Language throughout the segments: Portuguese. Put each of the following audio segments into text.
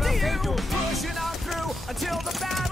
next you, pushing on through until the battle.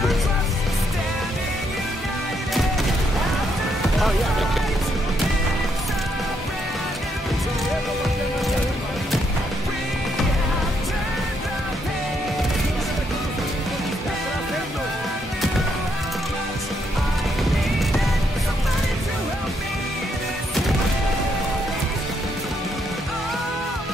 brothers.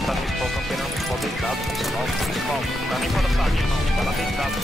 Tá spawn campeando no spawn deitado, principal, principal. Não tá nem fora da salinha não, tá lá deitado.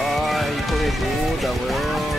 Ai, correguda, weón.